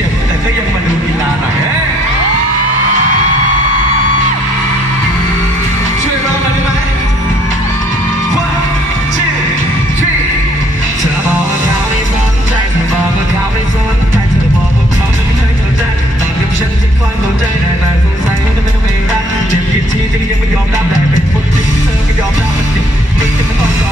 จ็บแต่ก็ยังมาดูกีฬาหน่อย